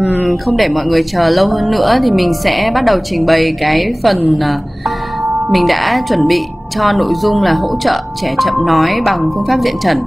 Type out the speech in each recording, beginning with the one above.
um, không để mọi người chờ lâu hơn nữa thì mình sẽ bắt đầu trình bày cái phần uh, mình đã chuẩn bị cho nội dung là hỗ trợ trẻ chậm nói bằng phương pháp diện trần.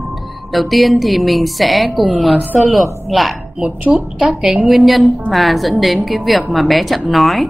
Đầu tiên thì mình sẽ cùng uh, sơ lược lại một chút các cái nguyên nhân mà dẫn đến cái việc mà bé chậm nói.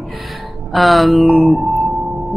Uh,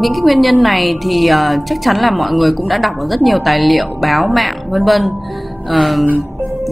những cái nguyên nhân này thì uh, chắc chắn là mọi người cũng đã đọc ở rất nhiều tài liệu báo mạng vân vân. Uh,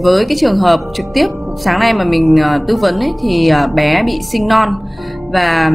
với cái trường hợp trực tiếp sáng nay mà mình uh, tư vấn ấy thì uh, bé bị sinh non. Và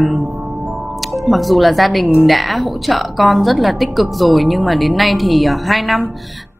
mặc dù là gia đình đã hỗ trợ con rất là tích cực rồi nhưng mà đến nay thì ờ, uh, 2 năm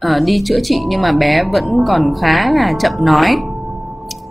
uh, đi chữa trị nhưng mà bé vẫn còn khá là chậm nói.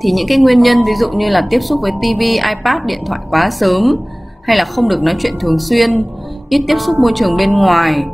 Thì những cái nguyên nhân ví dụ như là tiếp xúc với TV, iPad, điện thoại quá sớm hay là không được nói chuyện thường xuyên, ít tiếp xúc môi trường bên ngoài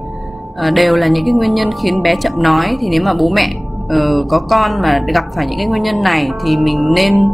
uh, đều là những cái nguyên nhân khiến bé chậm nói. Thì nếu mà bố mẹ uh, có con mà gặp phải những cái nguyên nhân này thì mình nên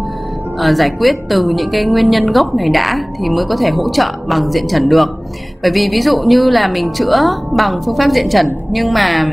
uh, giải quyết từ những cái nguyên nhân gốc này đã thì mới có thể hỗ trợ bằng diện trần được. Bởi vì ví dụ như là mình chữa bằng phương pháp diện trần nhưng mà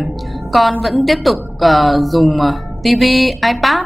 con vẫn tiếp tục uh, dùng uh, TV, iPad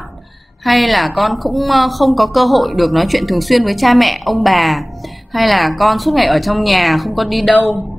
hay là con cũng uh, không có cơ hội được nói chuyện thường xuyên với cha mẹ, ông bà hay là con suốt ngày ở trong nhà không có đi đâu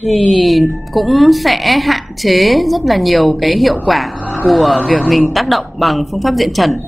thì cũng sẽ hạn chế rất là nhiều cái hiệu quả của việc mình tác động bằng phương pháp diện trần.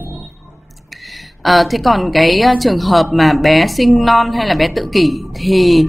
À, thế còn cái ờ, trường hợp mà bé sinh non hay là bé tự kỷ thì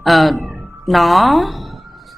uh, nó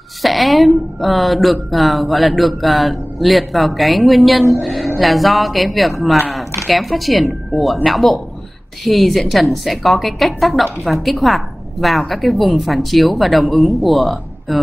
sẽ uh, được uh, gọi là được uh, liệt vào cái nguyên nhân là do cái việc mà kém phát triển của não bộ thì diện trần sẽ có cái cách tác động và kích hoạt vào các cái vùng phản chiếu và đồng ứng của uh,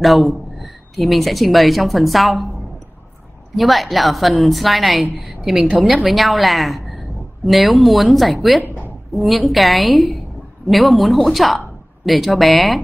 đầu. Thì mình sẽ trình bày trong phần sau như vậy là ở phần slide này thì mình thống nhất với nhau là nếu muốn giải quyết những cái nếu mà muốn hỗ trợ để cho bé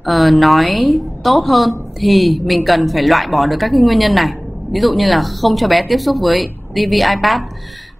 uh, nói tốt hơn thì mình cần phải loại bỏ được các cái nguyên nhân này. Ví dụ như là không cho bé tiếp xúc với TV iPad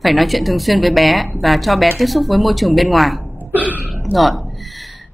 phải nói chuyện thường xuyên với bé và cho bé tiếp xúc với môi trường bên ngoài. Rồi.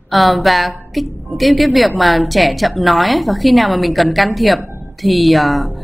À, và cái cái cái việc mà trẻ chậm nói và khi nào mà mình cần can thiệp thì uh,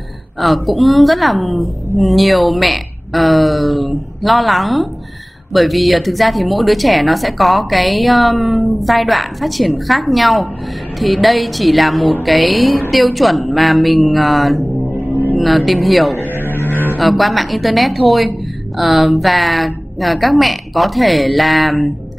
uh, cũng rất là nhiều mẹ uh, lo lắng. Bởi vì uh, thực ra thì mỗi đứa trẻ nó sẽ có cái um, giai đoạn phát triển khác nhau. Thì đây chỉ là một cái tiêu chuẩn mà mình uh, tìm hiểu uh, qua mạng internet thôi. Uh, và uh, các mẹ có thể là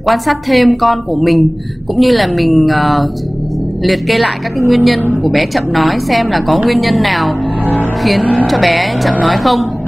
quan sát thêm con của mình cũng như là mình uh, liệt kê lại các cái nguyên nhân của bé chậm nói xem là có nguyên nhân nào khiến cho bé chậm nói không?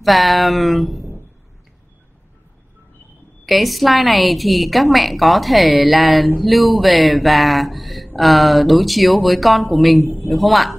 Và cái slide này thì các mẹ có thể là lưu về và uh, đối chiếu với con của mình được không ạ?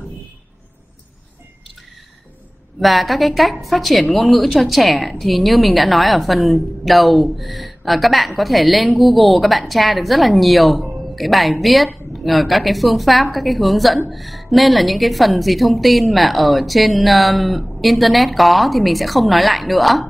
Và các cái cách phát triển ngôn ngữ cho trẻ thì như mình đã nói ở phần đầu à, các bạn có thể lên Google các bạn tra được rất là nhiều cái bài viết Ờ, các cái phương pháp các cái hướng dẫn. Nên là những cái phần gì thông tin mà ở trên um, internet có thì mình sẽ không nói lại nữa.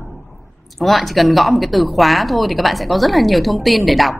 Đúng không ạ? Chỉ cần gõ một cái từ khóa thôi thì các bạn sẽ có rất là nhiều thông tin để đọc.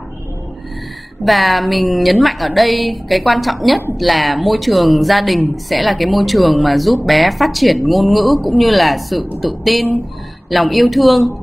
Và mình nhấn mạnh ở đây cái quan trọng nhất là môi trường gia đình sẽ là cái môi trường mà giúp bé phát triển ngôn ngữ cũng như là sự tự tin lòng yêu thương.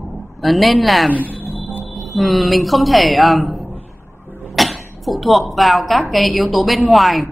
Ờ, nên là mình không thể uh, phụ thuộc vào các cái yếu tố bên ngoài.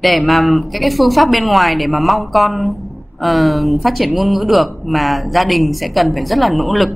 Để mà các cái phương pháp bên ngoài để mà mong con uh, phát triển ngôn ngữ được mà gia đình sẽ cần phải rất là nỗ lực.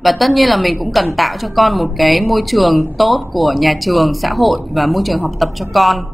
Và tất nhiên là mình cũng cần tạo cho con một cái môi trường tốt của nhà trường xã hội và môi trường học tập cho con.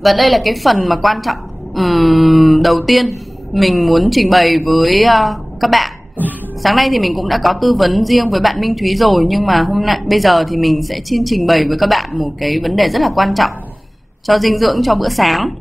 Và đây là cái phần mà quan trọng um, đầu tiên mình muốn trình bày với uh, các bạn sáng nay thì mình cũng đã có tư vấn riêng với bạn Minh Thúy rồi nhưng mà hôm nay bây giờ thì mình sẽ xin trình bày với các bạn một cái vấn đề rất là quan trọng cho dinh dưỡng cho bữa sáng.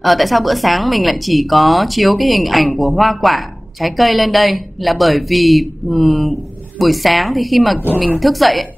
À, tại sao bữa sáng mình lại chỉ có chiếu cái hình ảnh của hoa quả trái cây lên đây? Là bởi vì um, buổi sáng thì khi mà mình thức dậy ấy,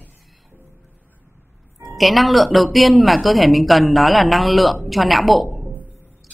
cái năng lượng đầu tiên mà cơ thể mình cần đó là năng lượng cho não bộ.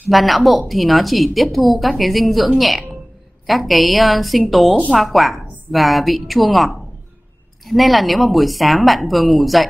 Và não bộ thì nó chỉ tiếp thu các cái dinh dưỡng nhẹ các cái ờ, sinh tố, hoa quả và vị chua ngọt. Nên là nếu mà buổi sáng bạn vừa ngủ dậy,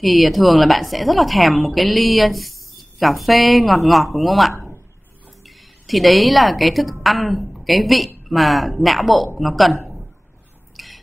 thì thường là bạn sẽ rất là thèm một cái ly ờ, cà phê ngọt ngọt, đúng không ạ? Thì đấy là cái thức ăn, cái vị mà não bộ nó cần.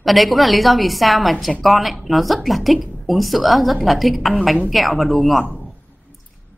Và đấy cũng là lý do vì sao mà trẻ con ấy, nó rất là thích uống sữa, rất là thích ăn bánh kẹo và đồ ngọt.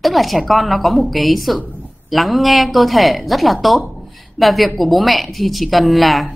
Tức là trẻ con nó có một cái sự lắng nghe cơ thể rất là tốt và việc của bố mẹ thì chỉ cần là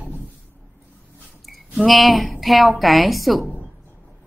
nghe theo cái sự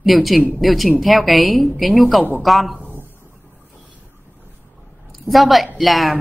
điều chỉnh điều chỉnh theo cái cái nhu cầu của con. Do vậy là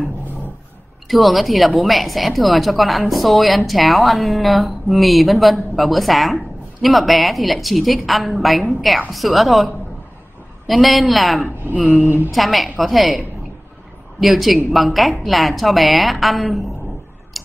thường thì là bố mẹ sẽ thường cho con ăn xôi ăn cháo ăn ờ, mì vân vân vào bữa sáng. Nhưng mà bé thì lại chỉ thích ăn bánh kẹo sữa thôi. Nên là um, cha mẹ có thể điều chỉnh bằng cách là cho bé ăn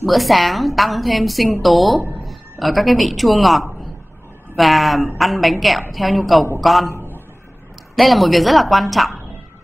bữa sáng tăng thêm sinh tố ở các cái vị chua ngọt và ăn bánh kẹo theo nhu cầu của con. Đây là một việc rất là quan trọng,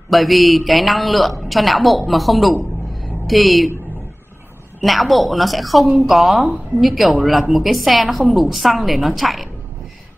bởi vì cái năng lượng cho não bộ mà không đủ thì não bộ nó sẽ không có như kiểu là một cái xe nó không đủ xăng để nó chạy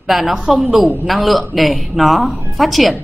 và nó không đủ năng lượng để nó phát triển.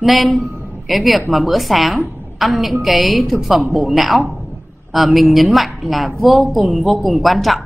Nên cái việc mà bữa sáng ăn những cái thực phẩm bổ não à, mình nhấn mạnh là vô cùng vô cùng quan trọng.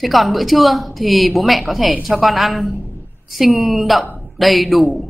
Thế còn bữa trưa thì bố mẹ có thể cho con ăn sinh động đầy đủ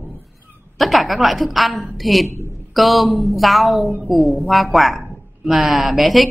tất cả các loại thức ăn thịt cơm rau củ hoa quả mà bé thích.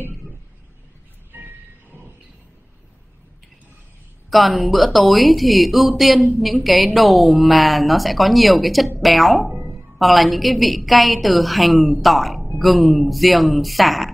Còn bữa tối thì ưu tiên những cái đồ mà nó sẽ có nhiều cái chất béo hoặc là những cái vị cay từ hành tỏi gừng giềng xả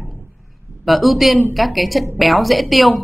và ưu tiên các cái chất béo dễ tiêu.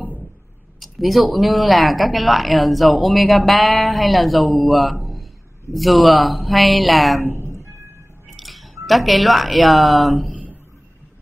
Ví dụ như là các cái loại uh, dầu omega 3 hay là dầu uh, dừa hay là các cái loại uh,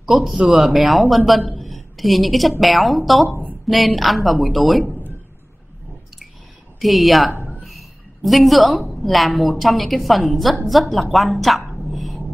cốt dừa béo vân vân thì những cái chất béo tốt nên ăn vào buổi tối. Thì uh, dinh dưỡng là một trong những cái phần rất rất là quan trọng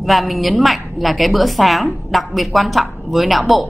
và mình nhấn mạnh là cái bữa sáng đặc biệt quan trọng với não bộ.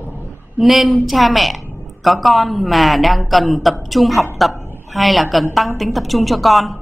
Nên cha mẹ có con mà đang cần tập trung học tập hay là cần tăng tính tập trung cho con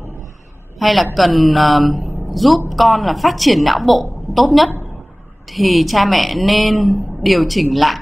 hay là cần uh, giúp con là phát triển não bộ tốt nhất thì cha mẹ nên điều chỉnh lại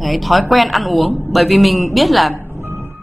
cái thói quen ăn uống. Bởi vì mình biết là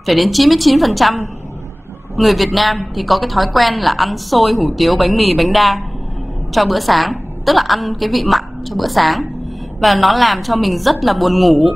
phải đến 99% người Việt Nam thì có cái thói quen là ăn xôi, hủ tiếu, bánh mì, bánh đa cho bữa sáng, tức là ăn cái vị mặn cho bữa sáng và nó làm cho mình rất là buồn ngủ.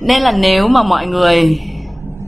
Nên là nếu mà mọi người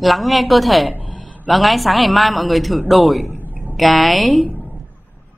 lắng nghe cơ thể và ngay sáng ngày mai mọi người thử đổi cái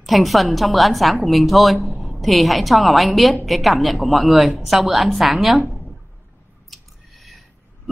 thành phần trong bữa ăn sáng của mình thôi thì hãy cho Ngọc Anh biết cái cảm nhận của mọi người sau bữa ăn sáng nhé.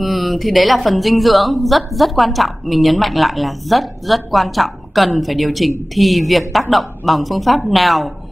Uhm, thì đấy là phần dinh dưỡng rất rất quan trọng mình nhấn mạnh lại là rất rất quan trọng cần phải điều chỉnh thì việc tác động bằng phương pháp nào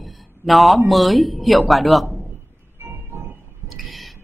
nó mới hiệu quả được.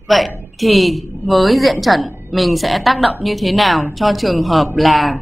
Vậy thì với diện trần mình sẽ tác động như thế nào cho trường hợp là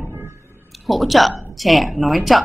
hỗ trợ trẻ nói chậm?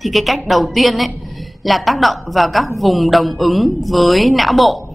Thì cái cách đầu tiên ấy là tác động vào các vùng đồng ứng với não bộ.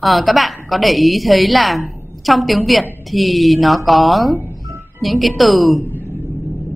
À, các bạn có để ý thấy là trong tiếng Việt thì nó có những cái từ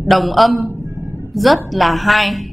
đồng âm rất là hay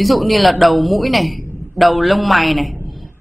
ví dụ như là đầu mũi này, đầu lông mày này,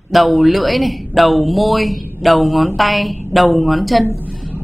đầu lưỡi này, đầu môi, đầu ngón tay, đầu ngón chân,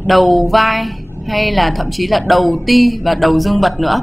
đầu vai, hay là thậm chí là đầu ti và đầu dương vật nữa.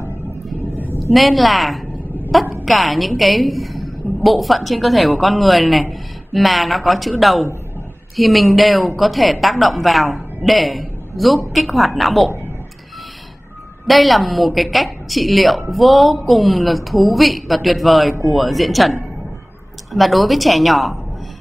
Nên là tất cả những cái bộ phận trên cơ thể của con người này mà nó có chữ đầu thì mình đều có thể tác động vào để giúp kích hoạt não bộ đây là một cái cách trị liệu vô cùng là thú vị và tuyệt vời của diện trần. Và đối với trẻ nhỏ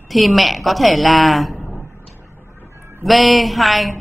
thì mẹ có thể là v hai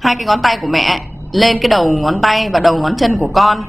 hai cái ngón tay của mẹ lên cái đầu ngón tay và đầu ngón chân của con.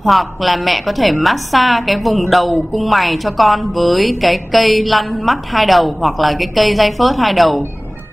Hoặc là mẹ có thể massage cái vùng đầu cung mày cho con với cái cây lăn mắt hai đầu hoặc là cái cây dây phớt hai đầu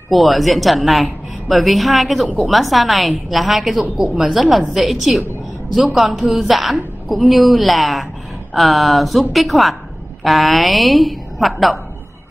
của diện trần này bởi vì hai cái dụng cụ massage này là hai cái dụng cụ mà rất là dễ chịu giúp con thư giãn cũng như là uh, giúp kích hoạt cái hoạt động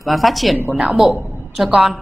và phát triển của não bộ cho con.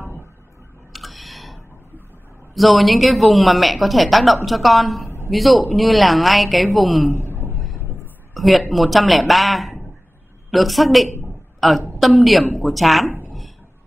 Rồi những cái vùng mà mẹ có thể tác động cho con ví dụ như là ngay cái vùng huyệt 103 được xác định ở tâm điểm của chán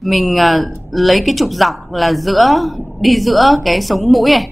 mình uh, lấy cái trục dọc là giữa đi giữa cái sống mũi này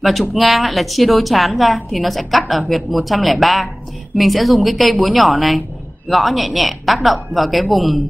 và trục ngang lại là chia đôi chán ra thì nó sẽ cắt ở huyệt 103 mình sẽ dùng cái cây búa nhỏ này gõ nhẹ nhẹ tác động vào cái vùng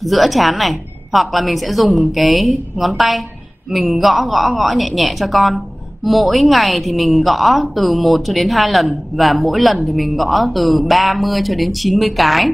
giữa chán này. Hoặc là mình sẽ dùng cái ngón tay mình gõ gõ gõ nhẹ nhẹ cho con. Mỗi ngày thì mình gõ từ 1 cho đến 2 lần và mỗi lần thì mình gõ từ 30 cho đến 90 cái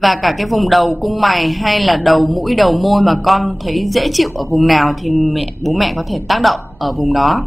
và cả cái vùng đầu cung mày hay là đầu mũi đầu môi mà con thấy dễ chịu ở vùng nào thì mẹ bố mẹ có thể tác động ở vùng đó.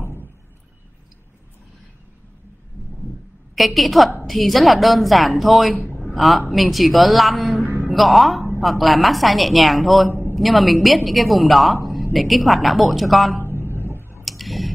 Cái kỹ thuật thì rất là đơn giản thôi. Đó mình chỉ có lăn gõ hoặc là massage nhẹ nhàng thôi. Nhưng mà mình biết những cái vùng đó để kích hoạt não bộ cho con.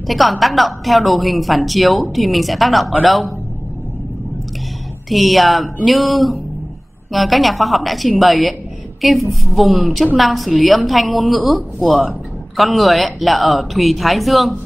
Thế còn tác động theo đồ hình phản chiếu thì mình sẽ tác động ở đâu? Thì uh, như Ờ, các nhà khoa học đã trình bày ấy, cái vùng chức năng xử lý âm thanh ngôn ngữ của con người ấy là ở thùy thái dương.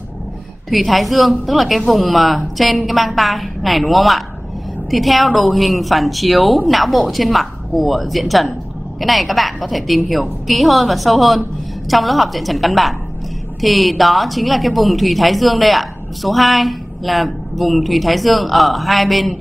Thùy thái dương, tức là cái vùng mà trên cái mang tai này, đúng không ạ? Thì theo đồ hình phản chiếu não bộ trên mặt của diện trần, cái này các bạn có thể tìm hiểu kỹ hơn và sâu hơn trong lớp học diện trần căn bản. Thì đó chính là cái vùng thùy thái dương đây ạ. Số 2 là vùng thùy thái dương ở hai bên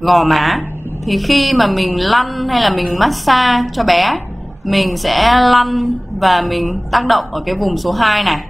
gò má thì khi mà mình lăn hay là mình massage cho bé mình sẽ lăn và mình tác động ở cái vùng số 2 này.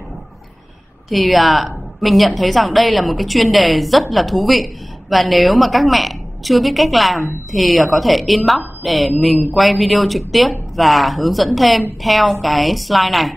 Thì à, mình nhận thấy rằng đây là một cái chuyên đề rất là thú vị. Và nếu mà các mẹ chưa biết cách làm thì à, có thể inbox để mình quay video trực tiếp và hướng dẫn thêm theo cái slide này.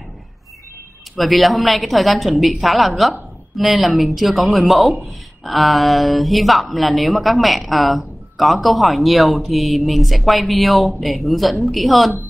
Bởi vì là hôm nay cái thời gian chuẩn bị khá là gấp nên là mình chưa có người mẫu. À, hy vọng là nếu mà các mẹ à, có câu hỏi nhiều thì mình sẽ quay video để hướng dẫn kỹ hơn.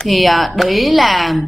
Thì à, đấy là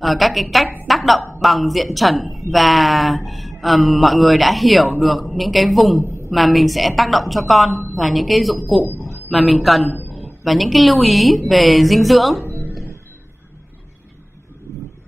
à, các cái cách tác động bằng diện trần và à, mọi người đã hiểu được những cái vùng mà mình sẽ tác động cho con và những cái dụng cụ mà mình cần và những cái lưu ý về dinh dưỡng.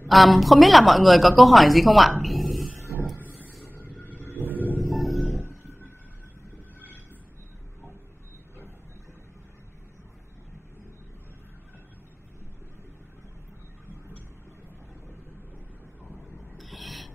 À, không biết là mọi người có câu hỏi gì không ạ?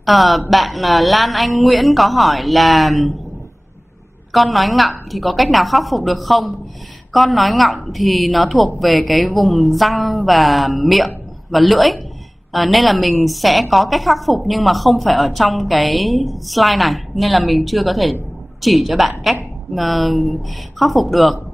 À, bạn ờ, Lan Anh Nguyễn có hỏi là con nói ngọng thì có cách nào khắc phục được không? Con nói ngọng thì nó thuộc về cái vùng răng và miệng và lưỡi. À, nên là mình sẽ có cách khắc phục nhưng mà không phải ở trong cái slide này. Nên là mình chưa có thể chỉ cho bạn cách uh, khắc phục được.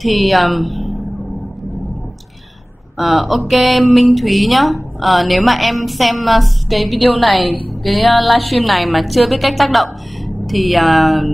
Thì um, uh, ok Minh Thúy nhá. Uh, nếu mà em xem uh, cái video này cái uh, livestream này mà chưa biết cách tác động thì uh,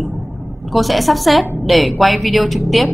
cô sẽ sắp xếp để quay video trực tiếp.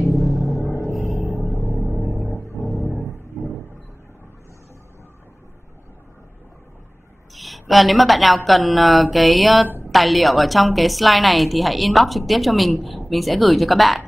Và nếu mà bạn nào cần uh, cái uh, tài liệu ở trong cái slide này thì hãy inbox trực tiếp cho mình, mình sẽ gửi cho các bạn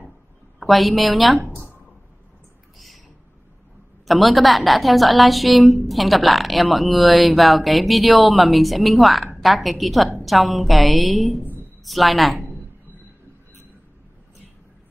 qua email nhé. Cảm ơn các bạn đã theo dõi livestream. Hẹn gặp lại à, mọi người vào cái video mà mình sẽ minh họa các cái kỹ thuật trong cái slide này.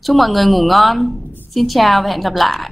Chúc mọi người ngủ ngon. Xin chào và hẹn gặp lại.